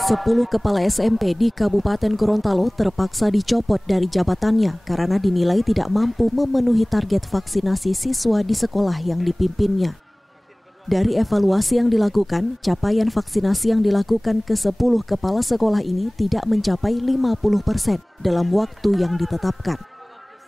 Sepuluh kepala SMP di Kabupaten Gorontalo terpaksa dicopot dari jabatannya karena dinilai tidak mampu memenuhi target vaksinasi siswa di sekolah yang dipimpinnya. Dari evaluasi yang dilakukan, capaian vaksinasi yang dilakukan ke 10 kepala sekolah ini tidak mencapai 50 persen dalam waktu yang ditetapkan.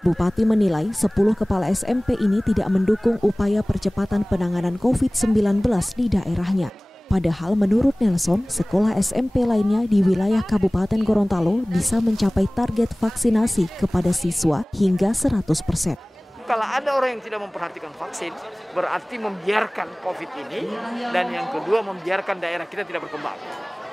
Bupati menilai 10 kepala SMP ini tidak mendukung upaya percepatan penanganan COVID-19 di daerahnya. Padahal menurut Nelson, sekolah SMP lainnya di wilayah Kabupaten Gorontalo bisa mencapai target vaksinasi kepada siswa hingga 100 persen. Kalau ada orang yang tidak memperhatikan vaksin, berarti membiarkan COVID ini, dan yang kedua membiarkan daerah kita tidak berkembang.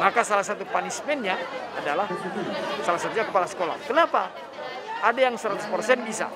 Maka salah satu punishmentnya adalah salah satunya kepala sekolah. Kenapa? Ada yang 100% bisa,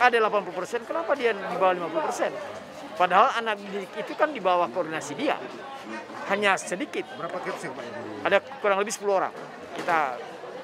ada 80%, kenapa dia di bawah 50%? Padahal anak didik itu kan di bawah koordinasi dia. Hanya sedikit. Berapa kursi Pak? Ada kurang lebih 10 orang. Kita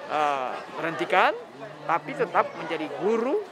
uh, berhentikan, tapi tetap menjadi guru.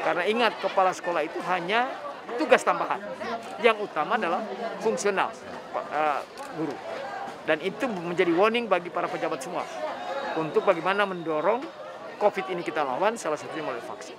Karena ingat, kepala sekolah itu hanya tugas tambahan. Yang utama adalah fungsional uh, guru. Dan itu menjadi warning bagi para pejabat semua. Untuk bagaimana mendorong COVID ini kita lawan, salah satunya melalui vaksin.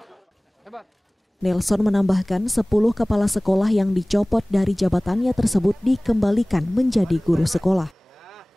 Nelson menambahkan 10 kepala sekolah yang dicopot dari jabatannya tersebut dikembalikan menjadi guru sekolah.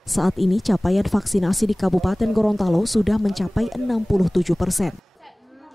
Saat ini capaian vaksinasi di Kabupaten Gorontalo sudah mencapai 67 persen.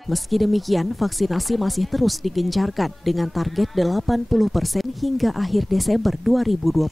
Meski demikian, vaksinasi masih terus digencarkan dengan target 80 persen hingga akhir Desember 2021.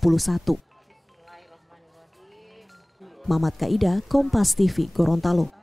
Mamat Kaida, Kompas TV, Gorontalo.